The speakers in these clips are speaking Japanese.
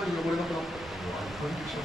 なに登れなくなったってもうあれ感激しちゃっ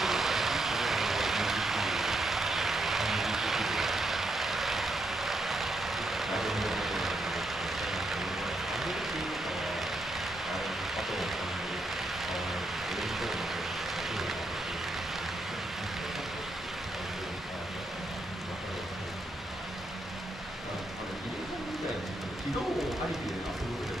軌道をありきで遊ぶことで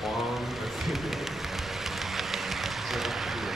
ポワーンってつけて立ち上がくる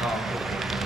ああそうそう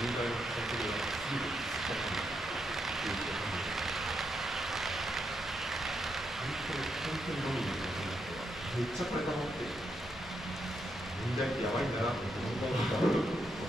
めっちゃこれ溜まって問題ってやばいんだな。って問題が抑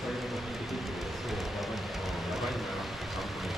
えな。がら出てくるそうやばいんだやばいんだな。ってちゃんとね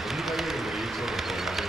飲み会よりも優勝だとやべ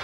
え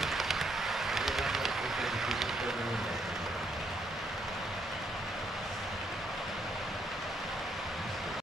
Amen.